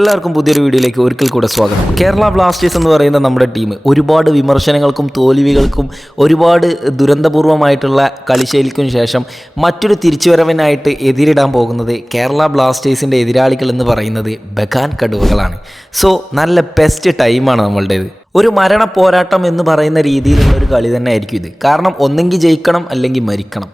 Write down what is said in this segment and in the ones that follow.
എല്ലാവർക്കും പുതിയൊരു വീഡിയോയിലേക്ക് ഒരിക്കൽ കൂടെ സ്വാഗതം. കേരള ബ്ലാസ്റ്റേഴ്സ് എന്ന് പറയുന്ന നമ്മുടെ ടീം ഒരുപാട് വിമർശനങ്ങൾക്കും തോൽവികൾക്കും ഒരുപാട് ദുരന്തപൂർവമായിട്ടുള്ള കളിശൈലിക്കും ശേഷം മറ്റൊരു തിരിച്ചുവരവനായിട്ട് എതിരിടാൻ പോകുന്നത് കേരള ബ്ലാസ്റ്റേഴ്സിന്റെ എതിരാളികൾ എന്ന് പറയുന്നത് ബഗാൻ കടുവകളാണ്. സോ നല്ല ബെസ്റ്റ് ടൈമാണ് നമ്മളുടേത്. ഒരു മരണ പോരാട്ടം എന്ന് പറയുന്ന രീതിയിലുള്ള ഒരു കളി തന്നെ ആയിരിക്കും ഇത്. കാരണം ഒന്നെങ്കിൽ ജയിക്കണം അല്ലെങ്കിൽ മരിക്കണം.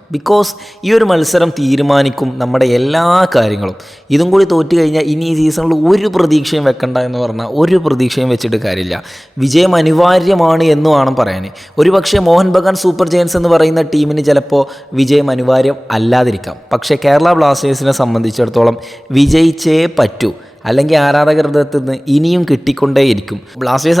ബിക്കോസ് ഈ ഒരു മത്സരം തീരുമാനിക്കും നമ്മുടെ എല്ലാ കാര്യങ്ങളും. ഇതും കൂടി തോറ്റു കഴിഞ്ഞാൽ ഇനി ഈ സീസണിൽ ഒരു പ്രതീക്ഷയും വെക്കണ്ട എന്ന് പറഞ്ഞാൽ ഒരു പ്രതീക്ഷയും വെച്ചിട്ട് കാര്യമില്ല. വിജയം അനിവാര്യമാണ് എന്ന് വേണം പറയാൻ ഒരുപക്ഷെ മോഹൻ ബഗാൻ സൂപ്പർ ജയൻസ് എന്ന് പറയുന്ന ടീമിന് ചിലപ്പോൾ വിജയം അനിവാര്യം അല്ലാതിരിക്കാം. പക്ഷേ കേരള ബ്ലാസ്റ്റേഴ്സിനെ സംബന്ധിച്ചിടത്തോളം വിജയിച്ചേ പറ്റൂ. അല്ലെങ്കിൽ ആരാധകരുടെ അടുത്ത് നിന്ന് ഇനിയും കിട്ടിക്കൊണ്ടേയിരിക്കും. ബ്ലാസ്റ്റേഴ്സ്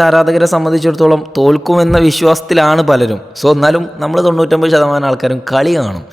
ആരാധകരെ സംബന്ധിച്ചിടത്തോളം തോൽക്കുമെന്ന വിശ്വാസത്തിലാണ് പലരും. സോ എന്നാലും നമ്മൾ തൊണ്ണൂറ്റൊമ്പത് ശതമാനം ആൾക്കാരും കളി കാണും.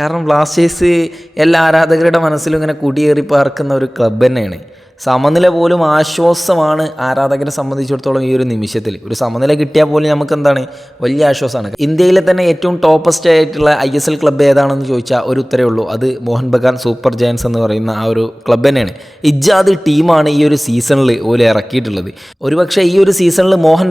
കാരണം ബ്ലാസ്റ്റേഴ്സ് എല്ലാ ആരാധകരുടെ മനസ്സിലും ഇങ്ങനെ കുടിയേറി പാർക്കുന്ന ഒരു ക്ലബ് തന്നെയാണ്. സമനില പോലും ആശ്വാസമാണ് ആരാധകരെ സംബന്ധിച്ചിടത്തോളം ഈ ഒരു നിമിഷത്തിൽ. ഒരു സമനില കിട്ടിയാൽ പോലും നമുക്ക് എന്താണ്? വലിയ ആശ്വാസമാണ്. ഇന്ത്യയിലെ തന്നെ ഏറ്റവും ടോപ്പസ്റ്റ് ആയിട്ടുള്ള ഐ എസ് എൽ ക്ലബ്ബ് ഏതാണെന്ന് ചോദിച്ചാൽ ഒരു ഉത്തരേ ഉള്ളൂ. അത് മോഹൻ ബഗാൻ സൂപ്പർ ജയൻസ് എന്ന് പറയുന്ന ആ ഒരു ക്ലബ്ബ് തന്നെയാണ്. ഇജാദ് ടീമാണ് ഈ ഒരു സീസണിൽ ഓൽ ഇറക്കിയിട്ടുള്ളത്. ഒരുപക്ഷെ ഈ ഒരു സീസണിൽ മോഹൻ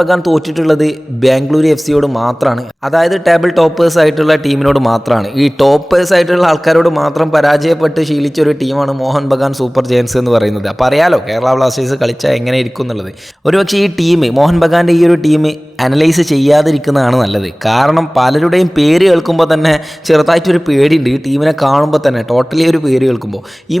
ബഗാൻ തോറ്റിട്ടുള്ളത് ബാംഗ്ലൂർ എഫ് സിയോട് മാത്രമാണ് അതായത് ടേബിൾ ടോപ്പേഴ്സ് ആയിട്ടുള്ള ടീമിനോട് മാത്രമാണ് ഈ ടോപ്പേഴ്സ് ആയിട്ടുള്ള ആൾക്കാരോട് മാത്രം പരാജയപ്പെട്ട് ശീലിച്ച ഒരു ടീമാണ് മോഹൻ ബഗാൻ സൂപ്പർ ജയൻസ് എന്ന് പറയുന്നത്. അപ്പോൾ അറിയാലോ കേരള ബ്ലാസ്റ്റേഴ്സ് കളിച്ചാൽ എങ്ങനെ ഇരിക്കും എന്നുള്ളത്. ഒരുപക്ഷെ ഈ ടീം മോഹൻ ബഗാന്റെ ഈ ഒരു ടീം അനലൈസ് ചെയ്യാതിരിക്കുന്നതാണ് നല്ലത്. കാരണം പലരുടെയും പേര് കേൾക്കുമ്പോൾ തന്നെ ചെറുതായിട്ടൊരു പേടിയുണ്ട്. ഈ ടീമിനെ കാണുമ്പോൾ തന്നെ ടോട്ടലി ഒരു പേര് കേൾക്കുമ്പോൾ ഈ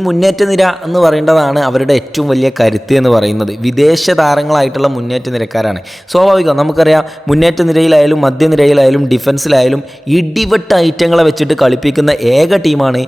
മുന്നേറ്റ നിര എന്ന് പറയേണ്ടതാണ് അവരുടെ ഏറ്റവും വലിയ കരുത്ത് എന്ന് പറയുന്നത്. വിദേശ താരങ്ങളായിട്ടുള്ള മുന്നേറ്റ നിരക്കാരാണ്. സ്വാഭാവികം നമുക്കറിയാം മുന്നേറ്റ നിരയിലായാലും മധ്യനിരയിലായാലും ഡിഫൻസിലായാലും ഇടിവെട്ട ഐറ്റങ്ങളെ വെച്ചിട്ട് കളിപ്പിക്കുന്ന ഏക ടീമാണ്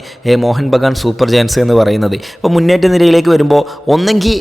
മോഹൻ ബഗാൻ സൂപ്പർ ജയൻസ് എന്ന് പറയുന്നത്. അപ്പോൾ മുന്നേറ്റ നിരയിലേക്ക് വരുമ്പോൾ ഒന്നെങ്കിൽ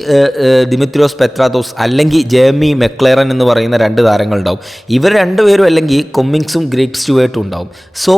ദിമിത്രിയോസ് പെത്രാത്തോസ് അല്ലെങ്കിൽ ജേമി മെക്ലേറൻ എന്ന് പറയുന്ന രണ്ട് താരങ്ങളുണ്ടാവും ഇവർ രണ്ടുപേരും അല്ലെങ്കിൽ കൊമ്മിങ്സും ഗ്രേറ്റ് സ്റ്റുവേർട്ടും ഉണ്ടാവും. സോ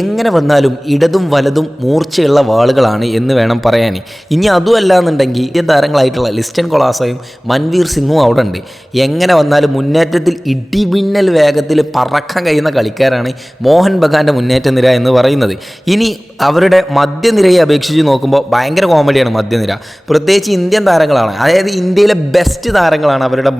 എങ്ങനെ വന്നാലും ഇടതും വലതും മൂർച്ചയുള്ള വാളുകളാണ് എന്ന് വേണം പറയാൻ ഇനി അതുമല്ല എന്നുണ്ടെങ്കിൽ ഇന്ത്യൻ താരങ്ങളായിട്ടുള്ള ലിസ്റ്റൻ കൊളാസയും മൻവീർ സിംഗും അവിടെ ഉണ്ട്. എങ്ങനെ വന്നാലും മുന്നേറ്റത്തിൽ ഇടിമിന്നൽ വേഗത്തിൽ പറക്കാൻ കഴിയുന്ന കളിക്കാരാണ് മോഹൻ ബഗാന്റെ മുന്നേറ്റ നിര എന്ന് പറയുന്നത്. ഇനി അവരുടെ മധ്യനിരയെ അപേക്ഷിച്ച് നോക്കുമ്പോൾ ഭയങ്കര കോമഡിയാണ് മധ്യനിര. പ്രത്യേകിച്ച് ഇന്ത്യൻ താരങ്ങളാണ്. അതായത് ഇന്ത്യയിലെ ബെസ്റ്റ് താരങ്ങളാണ് അവരുടെ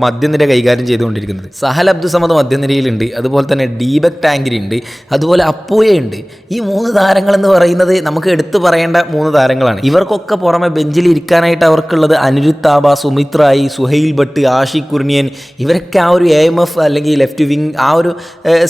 മധ്യനിര കൈകാര്യം ചെയ്തുകൊണ്ടിരിക്കുന്നത്. സഹൽ അബ്ദുസമദ് മധ്യനിരയിലുണ്ട് അതുപോലെ തന്നെ ഡീബക് ടാങ്കിരി ഉണ്ട് അതുപോലെ അപ്പൂയയുണ്ട്. ഈ മൂന്ന് താരങ്ങൾ എന്ന് പറയുന്നത് നമുക്ക് എടുത്തു പറയേണ്ട മൂന്ന് താരങ്ങളാണ്. ഇവർക്കൊക്കെ പുറമെ ബെഞ്ചിൽ ഇരിക്കാനായിട്ട് അവർക്കുള്ളത് അനിരുദ്ധ് താബ സുമിത് റായി സുഹൈൽ ഭട്ട് ആഷിഖ് കുർണിയൻ. ഇവരൊക്കെ ആ ഒരു എ എം എഫ് അല്ലെങ്കിൽ ലെഫ്റ്റ് വിങ് ആ ഒരു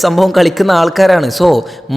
സംഭവം കളിക്കുന്ന ആൾക്കാരാണ്. സോ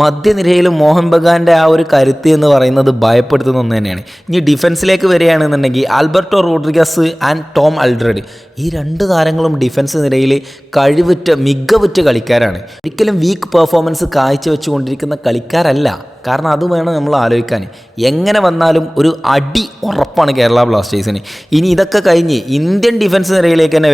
മധ്യനിരയിലും മോഹൻ ബഗാന്റെ ആ ഒരു കരുത്ത് എന്ന് പറയുന്നത് ഭയപ്പെടുത്തുന്ന ഒന്ന് തന്നെയാണ്. ഇനി ഡിഫൻസിലേക്ക് വരികയാണെന്നുണ്ടെങ്കിൽ Alberto Rodriguez and Tom Aldred ഈ രണ്ട് താരങ്ങളും ഡിഫൻസ് നിരയിൽ കഴിവുറ്റ മികവുറ്റ കളിക്കാരാണ്. ഒരിക്കലും വീക്ക് പെർഫോമൻസ് കാഴ്ചവെച്ചുകൊണ്ടിരിക്കുന്ന കളിക്കാരല്ല. കാരണം അത് വേണം നമ്മൾ ആലോചിക്കാൻ. എങ്ങനെ വന്നാലും ഒരു അടി ഉറപ്പാണ് കേരള ബ്ലാസ്റ്റേഴ്സിന്. ഇനി ഇതൊക്കെ കഴിഞ്ഞ് ഇന്ത്യൻ ഡിഫൻസ് നിരയിലേക്ക് തന്നെ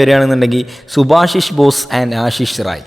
വരികയാണെന്നുണ്ടെങ്കിൽ Subhasish Bose and Ashish Rai.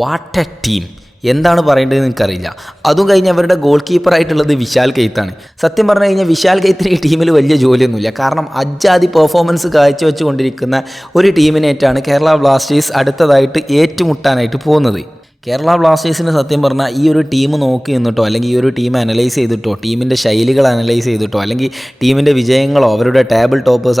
What a team എന്താണ് പറയേണ്ടതെന്ന് എനിക്കറിയില്ല. അതും കഴിഞ്ഞ് അവരുടെ ഗോൾ കീപ്പറായിട്ടുള്ളത് വിശാൽ കെയ്ത്താണ് സത്യം പറഞ്ഞു കഴിഞ്ഞാൽ വിശാൽ കെയ്ത്തിന് ഈ ടീമിൽ വലിയ ജോലിയൊന്നുമില്ല. കാരണം അജ്ജാതി പെർഫോമൻസ് കാഴ്ചവെച്ചുകൊണ്ടിരിക്കുന്ന ഒരു ടീമിനേറ്റാണ് കേരള ബ്ലാസ്റ്റേഴ്സ് അടുത്തതായിട്ട് ഏറ്റുമുട്ടാനായിട്ട് പോകുന്നത്. കേരള ബ്ലാസ്റ്റേഴ്സിന് സത്യം പറഞ്ഞാൽ ഈ ഒരു ടീം നോക്കി നിന്നിട്ടോ അല്ലെങ്കിൽ ഈ ഒരു ടീം അനലൈസ് ചെയ്തിട്ടോ ടീമിന്റെ ശൈലികൾ അനലൈസ് ചെയ്തിട്ടോ അല്ലെങ്കിൽ ടീമിന്റെ വിജയങ്ങളോ അവരുടെ ടേബിൾ ടോപ്പേഴ്സ്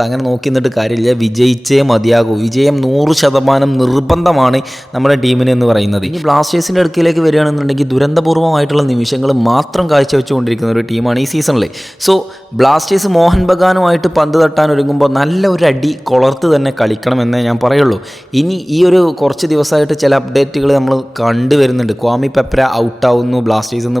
അങ്ങനെ നോക്കി നിന്നിട്ട് കാര്യമില്ല. വിജയിച്ചേ മതിയാകൂ. വിജയം നൂറ് ശതമാനം നിർബന്ധമാണ് നമ്മുടെ ടീമിന് എന്ന് പറയുന്നത്. ഈ ബ്ലാസ്റ്റേഴ്സിന്റെ അടുക്കിലേക്ക് വരികയാണെന്നുണ്ടെങ്കിൽ ദുരന്തപൂർവമായിട്ടുള്ള നിമിഷങ്ങൾ മാത്രം കാഴ്ചവെച്ചുകൊണ്ടിരിക്കുന്ന ഒരു ടീമാണ് ഈ സീസണിൽ സോ ബ്ലാസ്റ്റേഴ്സ് മോഹൻ ബഗാനുമായിട്ട് പന്ത് തട്ടാൻ ഒരുങ്ങുമ്പോൾ നല്ല ഒരു അടി കൊളർത്ത് തന്നെ കളിക്കണമെന്നേ ഞാൻ പറയുള്ളൂ. ഇനി ഈ ഒരു കുറച്ച് ദിവസമായിട്ട് ചില അപ്ഡേറ്റുകൾ നമ്മൾ കണ്ടുവരുന്നുണ്ട് ക്വാമി പെപ്ര ഔട്ടാവുന്നു ബ്ലാസ്റ്റേഴ്സ് നിന്ന്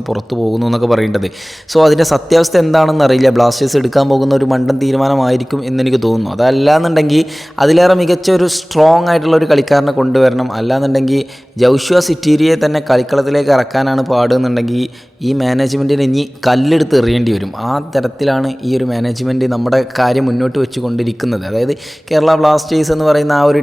പുറത്തു പോകുന്നു എന്നൊക്കെ പറയേണ്ടത്. സോ അതിന്റെ സത്യാവസ്ഥ എന്താണെന്ന് അറിയില്ല. ബ്ലാസ്റ്റേഴ്സ് എടുക്കാൻ പോകുന്ന ഒരു മണ്ടൻ തീരുമാനമായിരിക്കും എന്നെനിക്ക് തോന്നുന്നു. അതല്ലാന്നുണ്ടെങ്കിൽ അതിലേറെ മികച്ച ഒരു സ്ട്രോങ് ആയിട്ടുള്ള ഒരു കളിക്കാരനെ കൊണ്ടുവരണം. അല്ലാന്നുണ്ടെങ്കിൽ ജൗഷ്വ സിറ്റീരിയെ തന്നെ കളിക്കളത്തിലേക്ക് ഇറക്കാനാണ് പാടുന്നുണ്ടെങ്കിൽ ഈ മാനേജ്മെന്റിന് ഇനി കല്ലെടുത്ത് എറിയേണ്ടി വരും. ആ തരത്തിലാണ് ഈ ഒരു മാനേജ്മെന്റ് നമ്മുടെ കാര്യം മുന്നോട്ട് വെച്ചുകൊണ്ടിരിക്കുന്നത്. അതായത് കേരള ബ്ലാസ്റ്റേഴ്സ് എന്ന് പറയുന്ന ആ ഒരു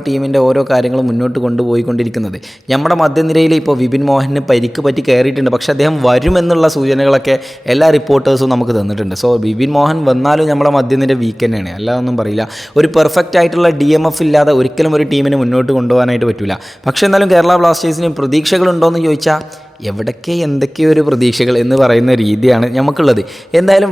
ടീമിന്റെ ഓരോ കാര്യങ്ങളും മുന്നോട്ട് കൊണ്ടുപോയിക്കൊണ്ടിരിക്കുന്നത്. നമ്മുടെ മധ്യനിരയിൽ ഇപ്പോൾ വിപിൻ മോഹന് പരിക്ക് പറ്റി കയറിയിട്ടുണ്ട്. പക്ഷേ അദ്ദേഹം വരുമെന്നുള്ള സൂചനകളൊക്കെ എല്ലാ റിപ്പോർട്ടേഴ്സും നമുക്ക് തന്നിട്ടുണ്ട്. സോ വിപിൻ മോഹൻ വന്നാലും നമ്മുടെ മധ്യനിര വീക്ക് തന്നെയാണ്. അല്ലാതൊന്നും പറയില്ല. ഒരു പെർഫെക്റ്റ് ആയിട്ടുള്ള ഡി എം എഫ് ഇല്ലാതെ ഒരിക്കലും ഒരു ടീമിനെ മുന്നോട്ട് കൊണ്ടുപോകാനായിട്ട് പറ്റില്ല പക്ഷേ എന്നാലും കേരള ബ്ലാസ്റ്റേഴ്സിന് പ്രതീക്ഷകളുണ്ടോ എന്ന് ചോദിച്ചാൽ എവിടൊക്കെ എന്തൊക്കെ ഒരു പ്രതീക്ഷകൾ എന്ന് പറയുന്ന രീതിയാണ് നമുക്കുള്ളത്. എന്തായാലും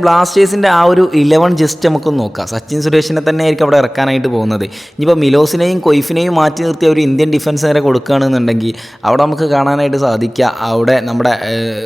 ബ്ലാസ്റ്റേഴ്സിന്റെ ആ ഒരു ഇലവൻ ജസ്റ്റ് നമുക്ക് നോക്കാം. സച്ചിൻ സുരേഷിനെ തന്നെ ആയിരിക്കും അവിടെ ഇറക്കാനായിട്ട് പോകുന്നത്. ഇനിയിപ്പോൾ മിലോസിനെയും കൊയ്ഫിനെയും മാറ്റി നിർത്തി ഒരു ഇന്ത്യൻ ഡിഫൻസ് നേരെ കൊടുക്കുകയാണെന്നുണ്ടെങ്കിൽ അവിടെ നമുക്ക് കാണാനായിട്ട് സാധിക്കുക. അവിടെ നമ്മുടെ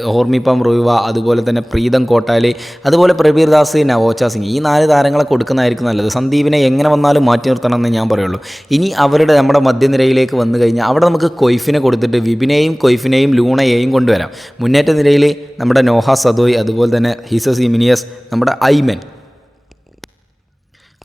ഹോർമിപ്പം റുവ അതുപോലെ തന്നെ പ്രീതം കോട്ടാലി അതുപോലെ പ്രബീർ ദാസ് നവോച്ച സിംഗ് ഈ നാല് താരങ്ങളെ കൊടുക്കുന്നതായിരിക്കും നല്ലത്. സന്ദീപിനെ എങ്ങനെ വന്നാലും മാറ്റി നിർത്തണം എന്ന് ഞാൻ പറയുള്ളൂ. ഇനി അവരുടെ നമ്മുടെ മധ്യനിരയിലേക്ക് വന്നു കഴിഞ്ഞാൽ അവിടെ നമുക്ക് കൊയ്ഫിനെ കൊടുത്തിട്ട് വിപിനെയും കൊയ്ഫിനെയും ലൂണയെയും കൊണ്ടുവരാം. മുന്നേറ്റ നിരയിൽ നമ്മുടെ നോഹ സദോയ് അതുപോലെ തന്നെ ഹിസസ് ഇമിനിയസ് നമ്മുടെ ഐമൻ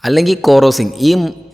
അല്ലെങ്കിൽ കോറോസിംഗ് ഈ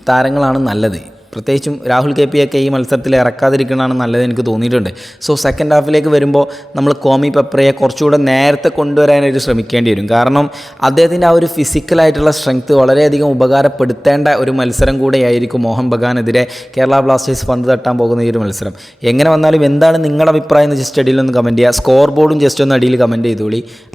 താരങ്ങളാണ് നല്ലത്. പ്രത്യേകിച്ചും രാഹുൽ കെ പി ഒക്കെ ഈ മത്സരത്തിൽ ഇറക്കാതിരിക്കണമെന്ന് നല്ലത് എനിക്ക് തോന്നിയിട്ടുണ്ട്. സോ സെക്കൻഡ് ഹാഫിലേക്ക് വരുമ്പോൾ നമ്മൾ കോമി പെപ്രയെ കുറച്ചുകൂടെ നേരത്തെ കൊണ്ടുവരാനായിട്ട് ശ്രമിക്കേണ്ടി വരും. കാരണം അദ്ദേഹത്തിന്റെ ആ ഒരു ഫിസിക്കലായിട്ടുള്ള സ്ട്രെങ്ത് വളരെയധികം ഉപകാരപ്പെടുത്തേണ്ട ഒരു മത്സരം കൂടെയായിരിക്കും മോഹൻ ബഗാനെതിരെ കേരള ബ്ലാസ്റ്റേഴ്സ് പന്ത് തട്ടാൻ പോകുന്ന ഈ ഒരു മത്സരം. എങ്ങനെ വന്നാലും എന്താണ് നിങ്ങളുടെ അഭിപ്രായം എന്ന് ജസ്റ്റ് അടിയിൽ ഒന്ന് കമന്റ് ചെയ്യുക. സ്കോർ ബോർഡും ജസ്റ്റ് ഒന്ന് അടിയിൽ കമന്റ് ചെയ്തോളി.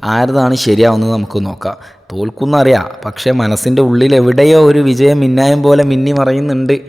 ആരതാണ് ശരിയാവുന്നത് നമുക്ക് നോക്കാം. തോൽക്കുന്നറിയാം. പക്ഷേ മനസ്സിന്റെ ഉള്ളിൽ എവിടെയോ ഒരു വിജയം മിന്നായം പോലെ മിന്നി മറയുന്നുണ്ട്.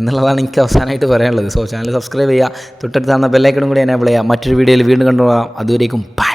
എന്നുള്ളതാണ് എനിക്ക് അവസാനമായിട്ട് പറയാനുള്ളത്. സോ ചാനൽ സബ്സ്ക്രൈബ് ചെയ്യുക. തൊട്ടടുത്ത് തന്ന ബെല്ലൈക്കണും കൂടി എനേബിൾ ചെയ്യുക. മറ്റൊരു വീഡിയോയിൽ വീണ്ടും കണ്ടുപോകാം അതുവരേക്കും ബൈ